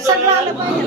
सगळं आलं पाहिजे.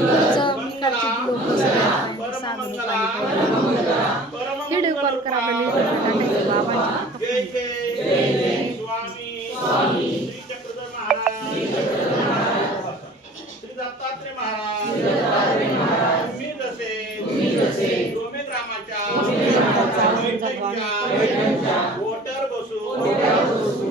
व्हिडिओ कॉल करा आपल्या व्हिडिओ टाकायचं. बाबांच्या जय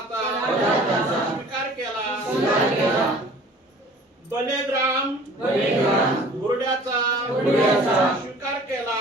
पदार्थाचा स्वीकार केला. बलेग्राम. गुरड्याचा स्वीकार केला.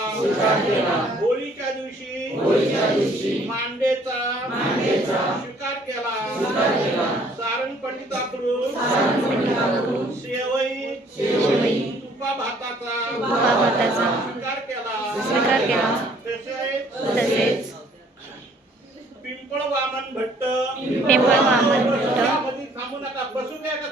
होळीच्या दिवशी. मांडेचा. स्वीकार केला. सारण पंडिताकडून. शेवई. तुपा भाताचा. स्वीकार केला. स्वीकार केला. तसेच तसेच. पिंपळ वामन भट्ट. पिंपळ वामन